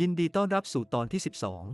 ยินดีต้อนรับสู่ตอนที่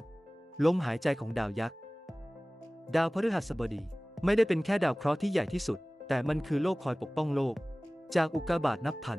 12 ลมหายใจของดาวยักษ์ ดาวพฤหัสบดี ไม่ได้เป็นแค่ดาวเคราะห์ที่ใหญ่ที่สุด แต่มันคือโลกคอยปกป้องโลก จากอุกกาบาตนับพัน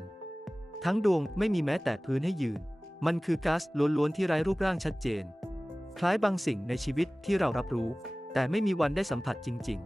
ทั้งดวงไม่มีแม้แต่พื้นให้ยืน มันคือก๊าซล้วนๆที่ไร้รูปร่างชัดเจน คล้ายบางสิ่งในชีวิตที่เรารับรู้ แต่ไม่มีวันได้สัมผัสจริง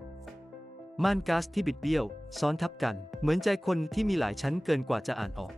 ๆ ม่านก๊าซที่บิดเบี้ยว ซ้อนทับกัน เหมือนใจคนที่มีหลายชั้นเกินกว่าจะอ่านออก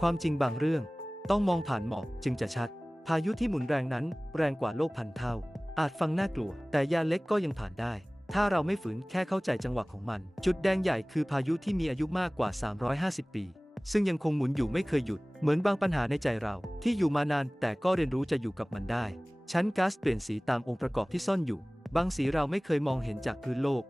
ความจริงบางเรื่อง ต้องมองผ่านหมอกจึงจะชัด พายุที่หมุนแรงนั้นแรงกว่าโลกพันเท่า อาจฟังน่ากลัว แต่ยาเล็กก็ยังผ่านได้ ถ้าเราไม่ฝืนแค่เข้าใจจังหวะของมัน จุดแดงใหญ่คือพายุที่มีอายุมากกว่า 350 ปี ซึ่งยังคงหมุนอยู่ไม่เคยหยุด เหมือนบางปัญหาในใจเรา ที่อยู่มานานแต่ก็เรียนรู้จะอยู่กับมันได้ ชั้นก๊าซเปลี่ยนสีตามองค์ประกอบที่ซ่อนอยู่ บางสีเราไม่เคยมองเห็นจากพื้นโลก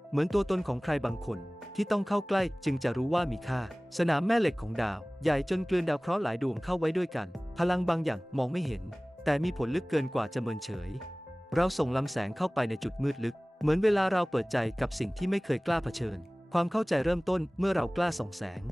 เหมือนตัวตนของใครบางคนที่ต้องเข้าใกล้จึงจะรู้ว่ามีค่า สนามแม่เหล็กของดาว ใหญ่จนเกลื่อนดาวเคราะห์หลายดวงเข้าไว้ด้วยกัน พลังบางอย่างมองไม่เห็น แต่มีผลลึกเกินกว่าจะเมินเฉย เราส่งลำแสงเข้าไปในจุดมืดลึก เหมือนเวลาเราเปิดใจกับสิ่งที่ไม่เคยกล้าเผชิญ ความเข้าใจเริ่มต้นเมื่อเรากล้าส่องแสง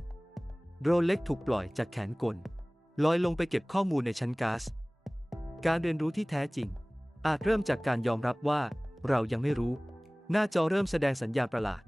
โดรนเล็กถูกปล่อยจากแขนกล ลอยลงไปเก็บข้อมูลในชั้นก๊าซ การเรียนรู้ที่แท้จริง อาจเริ่มจากการยอมรับว่า เรายังไม่รู้ หน้าจอเริ่มแสดงสัญญาณประหลาด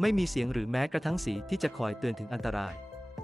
ไม่มีเสียงหรือแม้กระทั่งสีที่จะคอยเตือนถึงอันตราย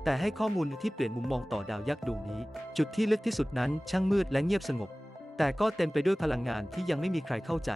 แต่ให้ข้อมูลที่เปลี่ยนมุมมองต่อดาวยักษ์ดวงนี้ จุดที่ลึกที่สุดนั้นช่างมืดและเงียบสงบ แต่ก็เต็มไปด้วยพลังงานที่ยังไม่มีใครเข้าใจ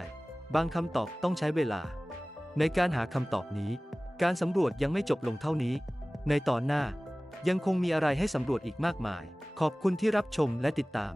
บางคำตอบต้องใช้เวลา ในการหาคำตอบนี้ การสำรวจยังไม่จบลงเท่านี้ ในตอนหน้า ยังคงมีอะไรให้สำรวจอีกมากมาย ขอบคุณที่รับชมและติดตาม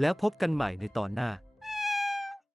แล้วพบกันใหม่ในตอนหน้า